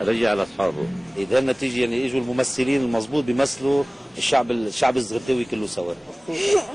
رجع لاصحابه إذا النتيجة يعني اجوا الممثلين المضبوط بيمثلوا الشعب الشعب الزغرتاوي كله سوا.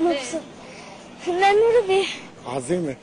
مبسوط لأنه ربح عظيمة.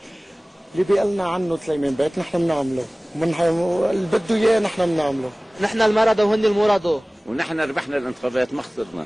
اللي بيقلنا عنه سليمان بيت نحن بنعمله. من اللي بده إياه نحن بنعمله. نحن المرضى وهن المرضى ونحن ربحنا الانتخابات ما خسرنا.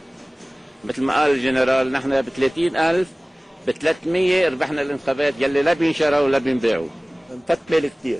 مثل ما قال الجنرال نحن ب 30000 ب 300 ربحنا الانتخابات. يلي لا بينشروا ولا بينباعوا مال كثير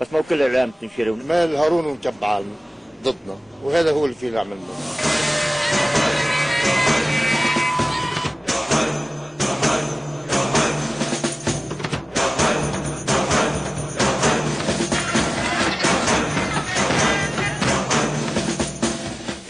بس ما كل الاعلام تنشره مال هارون ومكبعان ضدنا وهذا هو اللي فينا نعمله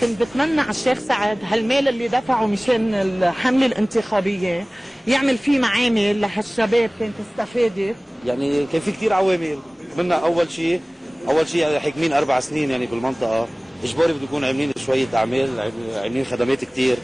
كنت بتمنى على الشيخ سعد هالمال اللي دفعه مشان الحملة الانتخابية يعمل فيه معامل لهالشباب كانت استفادت يعني كان في كثير عوامل. منا أول شيء أول شيء يعني حاكمين أربع سنين يعني بالمنطقة. إجباري بده يكون عاملين شوية أعمال عاملين خدمات كثير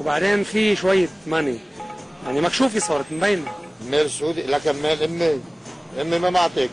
وبعدين في شوية ماني يعني مكشوفه صارت مبينه مال سعودي لكن مال أمي. أمي ما معطيك.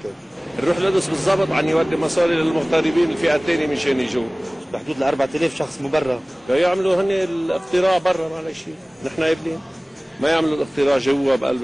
نروح ندرس بالضبط عن يودي مصاري للمغتربين الفئة الثانية مشان يجوا. بحدود ل 4000 شخص من برا. يعملوا هن الاقتراع برا معلش نحن قابلين ما يعملوا الاقتراع جوا بقلب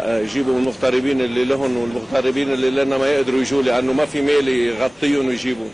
يجيبوا المغتربين اللي لهم والمغتربين اللي لنا ما يقدروا يجوا لأنه ما في مال يغطيهم ويجيبوا.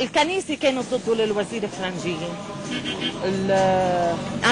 الكنيسة كانت ضده للوزير الفرنجية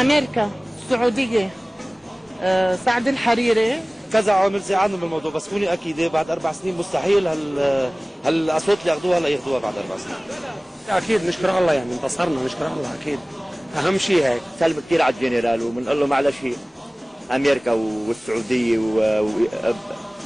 أمريكا السعودية. آه، سعد الحريري. كذا عامل ساعدنا بالموضوع بس كوني اكيده بعد أربع سنين مستحيل هال هالاصوات اللي ياخذوها هلا ياخذوها بعد أربع سنين. أكيد نشكر الله يعني انتصرنا نشكر الله أكيد. أهم شيء هيك. سلم كثير على الجنرال وبنقول له معلش أمريكا والسعودية و...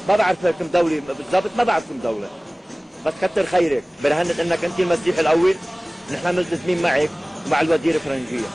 ما بعرف كم دولة بالضبط ما بعرف كم دولة. بس كتر خيرك. برهنة إنك أنت المسيح الأول. نحن ملتزمين معك ومع الوزير الفرنجيه